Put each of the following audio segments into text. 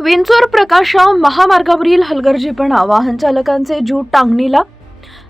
विंचोर प्रकाशा महामार्गावरील हलगर्जीपणा वाहन चालकांचे जूट टांगणीला.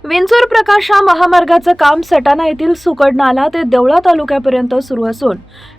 विंचोर प्रकाशा महामार्गाचं काम सटाणा येथील सुकड नाला ते देवळा तालुक्यापर्यंत सुरू असून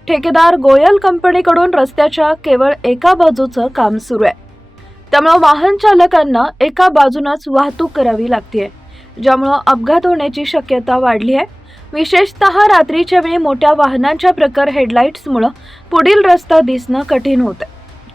ठेकेदार गोयल कंपनीकडून रस्त्याच्या केवळ एका बाजूचं काम सुरू आहे. त्यामुळं वाहन चालकांना एका बाजूनच वाहतूक करावी लागते ज्यामुळं अपघात होण्याची शक्यता वाढली आहे. विशेषतः रात्रीच्या वेळी मोठ्या वाहनांच्या प्रकार हेडलाईट्समुळं पुढील रस्ता दिसणं कठीण होतं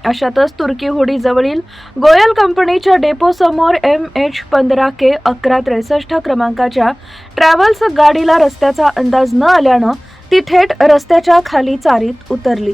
अशातच तुर्की होडीजवळील गोयल कंपनीच्या डेपोसमोर एम एच पंधरा के अकरा त्रेसष्ट क्रमांकाच्या ट्रॅव्हल्स गाडीला रस्त्याचा अंदाज न आल्यानं ती थेट रस्त्याच्या खाली चारीत उतरली.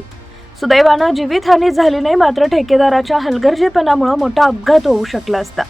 सुदैवानं जीवितहानी झाली नाही मात्र ठेकेदाराच्या हलगर्जीपणामुळे मोठा अपघात होऊ शकला असता.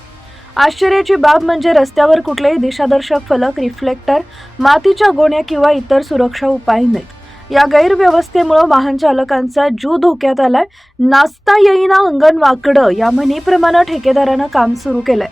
आश्चर्याची बाब म्हणजे रस्त्यावर कुठलेही दिशादर्शक फलक रिफ्लेक्टर मातीच्या गोण्या किंवा इतर सुरक्षा उपाय नाहीत. या गैरव्यवस्थेमुळं वाहन चालकांचा जीव धोक्यात आलाय. नाचता येईना अंगण वाकडं या म्हणीप्रमाणे ठेकेदारानं काम सुरू केलंय.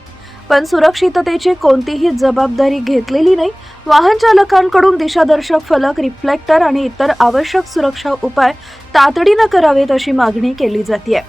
पण सुरक्षिततेची कोणतीही जबाबदारी घेतलेली नाही. वाहन चालकांकडून दिशादर्शक फलक रिफ्लेक्टर आणि इतर आवश्यक सुरक्षा उपाय तातडीनं करावेत अशी मागणी केली जाते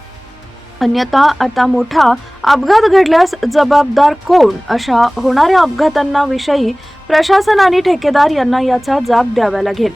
अन्यथा आता मोठा अपघात घडल्यास जबाबदार कोण? अशा होणाऱ्या अपघातांना विषयी प्रशासन आणि ठेकेदार यांना याचा जाब द्यावा लागेल.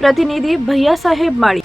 प्रतिनिधी भैयासाहेब माळी.